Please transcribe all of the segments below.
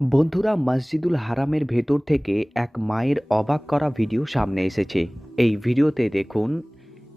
বন্ধুরা মসজিদুল হারামের ভেতর থেকে এক মায়ের অবাক করা ভিডিও সামনে এসেছে। এই ভিডিওতে দেখুন,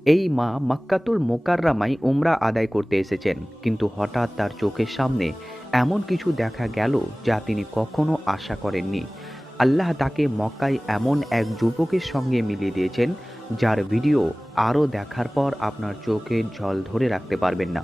এই মা মাক্কাতুল মোকাররামাই উমরা আদায় করতে এসেছেন, কিন্তু হঠাৎ তার চোখের সামনে এমন কিছু দেখা গেল যা তিনি কখনো আশা করেননি। আল্লাহ তাকে মক্কায় এমন এক যুবকের সঙ্গে মিলিয়ে দিয়েছেন, যার ভিডিও আরও দেখার পর আপনার চোখের জল ধরে রাখতে পারবেন না।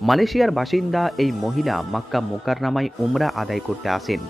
মালয়েশিয়ার বাসিন্দা এই মহিলা মাক্কা মোকারনামায় উমরা আদায় করতে আসেন।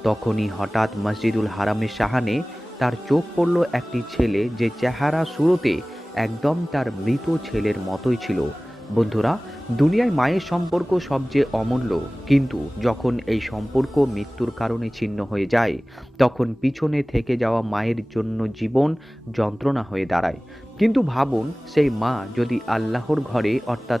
তখনই হঠাৎ মসজিদুল হারামের সাহানে তার চোখ পড়ল একটি ছেলে যে চেহারা শুরুতে একদম তার মৃত ছেলের মতোই ছিল। বন্ধুরা, দুনিয়ায় মায়ের সম্পর্ক সবচেয়ে অমূল্য। কিন্তু যখন এই সম্পর্ক মৃত্যুর কারণে ছিন্ন হয়ে যায়, তখন পিছনে থেকে যাওয়া মায়ের জন্য জীবন যন্ত্রণা হয়ে দাঁড়ায়। কিন্তু ভাবুন, সেই মা যদি আল্লাহর ঘরে, অর্থাৎ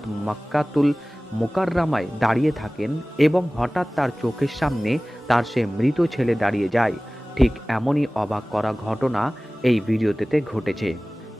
মাক্কাতুল মোকাররামায় দাঁড়িয়ে থাকেন এবং হঠাৎ তার চোখের সামনে তার সে মৃত ছেলে দাঁড়িয়ে যায়। ঠিক এমনই অবাক করা ঘটনা এই ভিডিওতে ঘটেছে।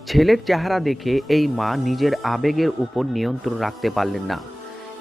ছেলের চেহারা দেখে এই মা নিজের আবেগের উপর নিয়ন্ত্রণ রাখতে পারলেন না।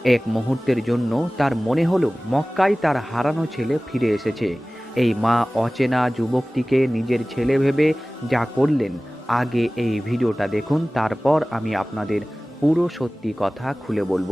এক মুহূর্তের জন্য তার মনে হলো, মক্কায় তার হারানো ছেলে ফিরে এসেছে। এই মা অচেনা যুবকটিকে নিজের ছেলে ভেবে যা করলেন, আগে এই ভিডিওটা দেখুন, তারপর আমি আপনাদের পুরো সত্যি কথা খুলে বলব।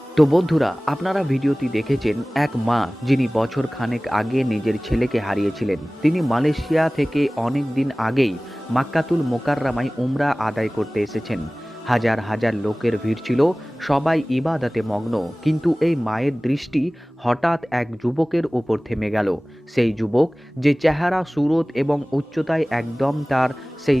তো বন্ধুরা, আপনারা ভিডিওটি দেখেছেন এক মা যিনি বছর খানেক আগে নিজের ছেলেকে হারিয়েছিলেন। তিনি মালয়েশিয়া থেকে অনেক দিন আগেই মাক্কাতুল মোকাররামায় উমরা আদায় করতে এসেছেন। হাজার হাজার লোকের ভিড় ছিল, সবাই ইবাদাতে মগ্ন। কিন্তু এই মায়ের দৃষ্টি হঠাৎ এক যুবকের উপর থেমে গেল। সেই যুবক যে চেহারা সুরত এবং উচ্চতায় একদম তার সেই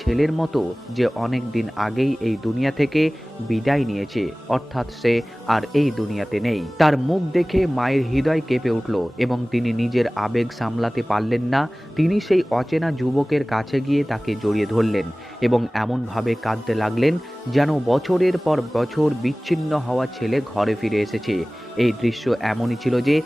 ছেলের মতো যে অনেক দিন আগেই এই দুনিয়া থেকে বিদায় নিয়েছে, অর্থাৎ সে আর এই দুনিয়াতে নেই। তার মুখ দেখে মায়ের হৃদয় কেঁপে উঠল এবং তিনি নিজের আবেগ সামলাতে পারলেন না। তিনি সেই অচেনা যুবকের কাছে গিয়ে তাকে জড়িয়ে ধরলেন এবং এমনভাবে কাঁদতে লাগলেন যেন বছরের পর বছর বিচ্ছিন্ন হওয়া ছেলে ঘরে ফিরে এসেছে। এই দৃশ্য এমনই ছিল যে,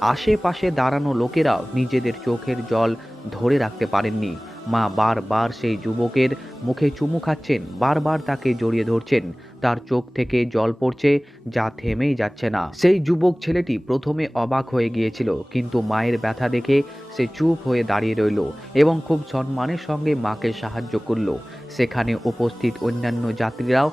আশেপাশে দাঁড়ানো লোকেরাও নিজেদের চোখের জল ধরে রাখতে পারেননি। মা বারবার সেই যুবকের মুখে চুমু খাচ্ছেন, বারবার তাকে জড়িয়ে ধরছেন। তার চোখ থেকে জল পড়ছে, যা থেমেই যাচ্ছে না। সেই যুবক ছেলেটি প্রথমে অবাক হয়ে গিয়েছিল, কিন্তু মায়ের ব্যথা দেখে সে চুপ হয়ে দাঁড়িয়ে রইল এবং খুব সম্মানের সঙ্গে মাকে সাহায্য করল। সেখানে উপস্থিত অন্যান্য যাত্রীরাও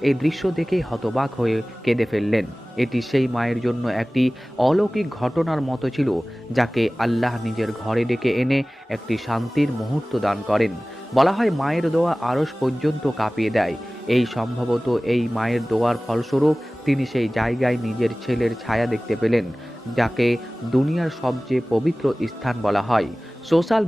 এই দৃশ্য দেখে হতবাক হয়ে কেঁদে ফেললেন। এটি সেই মায়ের জন্য একটি অলৌকিক ঘটনার মতো ছিল, যাকে আল্লাহ নিজের ঘরে ডেকে এনে একটি শান্তির মুহূর্ত দান করেন। বলা হয় মায়ের দোয়া আরস পর্যন্ত কাঁপিয়ে দেয়। এই সম্ভবত এই মায়ের দোয়ার ফলস্বরূপ তিনি সেই জায়গায় নিজের ছেলের ছায়া দেখতে পেলেন, যাকে দুনিয়ার সবচেয়ে পবিত্র স্থান বলা হয়। সোশ্যাল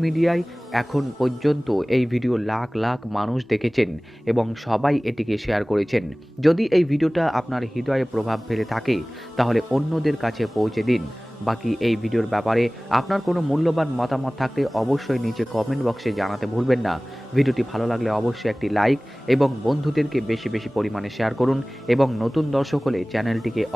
মিডিয়ায় এখন পর্যন্ত এই ভিডিও লাখ লাখ মানুষ দেখেছেন এবং সবাই এটিকে শেয়ার করেছেন। যদি এই ভিডিওটা আপনার হৃদয়ে প্রভাব ফেলে থাকে, তাহলে অন্যদের কাছে পৌঁছে দিন। বাকি এই ভিডিওর ব্যাপারে আপনার কোনো মূল্যবান মতামত থাকলে অবশ্যই নিচে কমেন্ট বক্সে জানাতে ভুলবেন না। ভিডিওটি ভালো লাগলে অবশ্যই একটি লাইক এবং বন্ধুদেরকে বেশি বেশি পরিমাণে শেয়ার করুন এবং নতুন দর্শক হলে চ্যানেলটিকে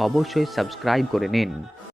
অবশ্যই সাবস্ক্রাইব করে নিন।